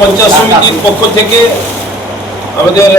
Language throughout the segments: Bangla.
পঞ্চায়েত সমিতির পক্ষ থেকে আমাদের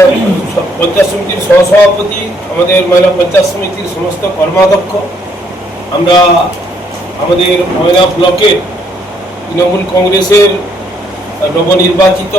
পঞ্চায়েত সমিতির সহসভাপতি, আমাদের ময়না পঞ্চায়েত সমিতির সমস্ত কর্মাধ্যক্ষ, আমরা আমাদের ময়না ব্লকের তৃণমূল কংগ্রেসের নবনির্বাচিত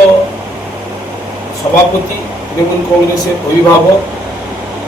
সভাপতি, তৃণমূল কংগ্রেসের অভিভাবক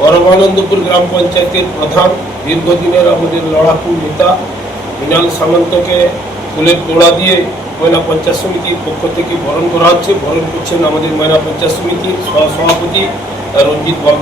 পরমানন্দপুর গ্রাম পঞ্চায়েতের প্রধান, দীর্ঘদিনের আমাদের লড়াকু নেতা, মৃণাল সামন্তকে ফুলের তোড়া দিয়ে ময়না পঞ্চায়েত সমিতির পক্ষ থেকে বরণ করা হচ্ছে। বরণ করছেন আমাদের ময়না পঞ্চায়েত সমিতির সহসভাপতি রঞ্জিত বল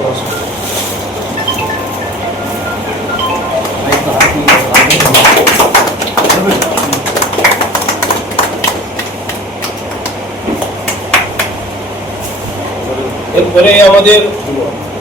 এরপরে আমাদের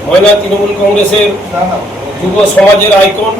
ময়না তৃণমূল কংগ্রেসের যুব সমাজের আইকন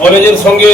কলেজের সঙ্গে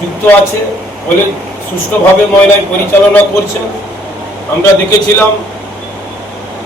যুক্ত আছে। কলেজ সুষ্ঠুভাবে ময়নায় পরিচালনা করছেন। আমরা দেখেছিলাম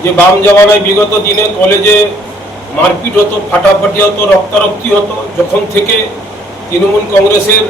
যে বাম জমানায় বিগত দিনে কলেজে মারপিট হতো, ফাটাফাটি হতো, রক্তারক্তি হতো। যখন থেকে তৃণমূল কংগ্রেসের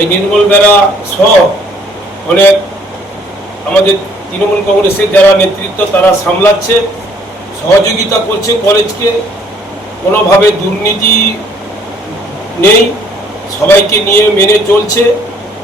এই নির্মল বেড়া সহ অনেক আমাদের তৃণমূল কংগ্রেসের যারা নেতৃত্ব, তারা সামলাচ্ছে, সহযোগিতা করছে কলেজকে। কোনোভাবে দুর্নীতি নেই, সবাইকে নিয়ে মেনে চলছে।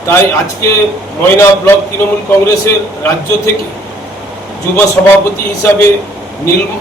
তাই আজকে ময়না ব্লক তৃণমূল কংগ্রেসের রাজ্য থেকে যুব সভাপতি হিসাবে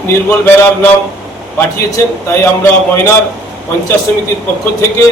নির্মল বেড়ার নাম পাঠিয়েছেন। তাই আমরা ময়নার পঞ্চায়েত সমিতির পক্ষ থেকে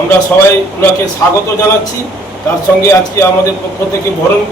আমরা সবাই ওনাকে স্বাগত জানাচ্ছি। তার সঙ্গে আজকে আমাদের পক্ষ থেকে বরণ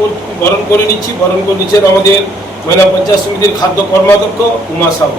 বরণ করে নিচ্ছি। বরণ করে নিচ্ছেন আমাদের ময়না পঞ্চায়েত সমিতির খাদ্য কর্মাধ্যক্ষ উমা সাহু।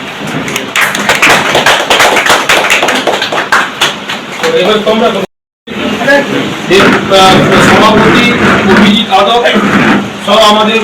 এবার তোমরা সভাপতি অভিজিৎ আদক, সহ আমাদের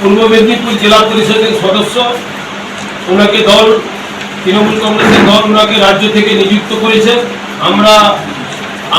পূর্ব মেদিনীপুর জেলা পরিষদের সদস্য, ওনাকে দল, তৃণমূল কংগ্রেসের দল ওনাকে রাজ্য থেকে নিযুক্ত করেছে। আমরা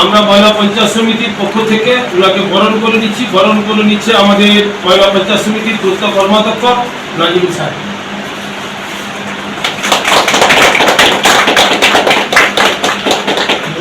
আমরা ময়লা পঞ্চায়েত সমিতির পক্ষ থেকে ওনাকে বরণ করে নিচ্ছি। বরণ করে নিচ্ছে আমাদের ময়লা পঞ্চায়েত সমিতির দ্রুত কর্মাধ্যক্ষ নাজিম সাহেব এবার তোমরা বলো।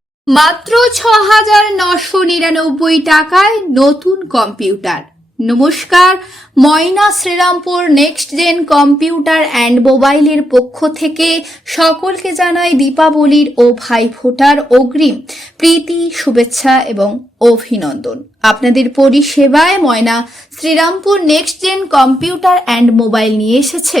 মাত্র ছ হাজার নশো নিরানব্বই টাকায় নতুন কম্পিউটার। নমস্কার, Moyna Shrirampur next gen computer and মোবাইলের পক্ষ থেকে সকলকে জানাই দীপাবলির ও ভাইফোঁটার অগ্রিম প্রীতি, শুভেচ্ছা এবং অভিনন্দন। আপনাদের পরিষেবায় Moyna Shrirampur next gen computer and mobile নিয়ে এসেছে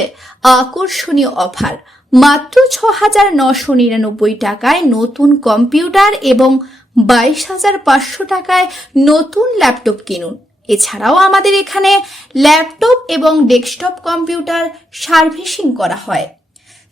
আকর্ষণীয় অফার। মাত্র ছ হাজার নশো নিরানব্বই টাকায় নতুন কম্পিউটার এবং বাইশ হাজার পাঁচশো টাকায় নতুন ল্যাপটপ কিনুন। এছাড়াও আমাদের এখানে ল্যাপটপ এবং ডেস্কটপ কম্পিউটার সার্ভিসিং করা হয়।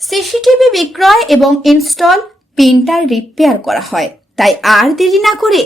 সিসিটিভি বিক্রয় এবং ইনস্টল, প্রিন্টার রিপেয়ার করা হয়। তাই আর দেরি না করে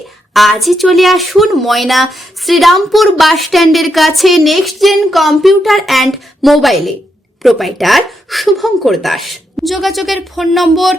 আজই চলে আসুন ময়না শ্রীরামপুর বাস স্ট্যান্ডের কাছে নেক্সট জেন কম্পিউটার অ্যান্ড মোবাইলে প্রোপাইটার শুভঙ্কর দাস। যোগাযোগের phone number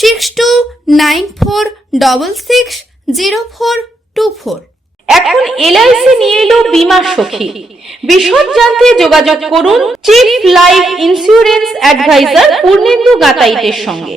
six two nine four double six zero four two four এখন এলআইসি নিয়ে এলো বিমা সখী। বিশদ জানতে যোগাযোগ করুন chief life insurance advisor Purnendu গাতাইতের সঙ্গে।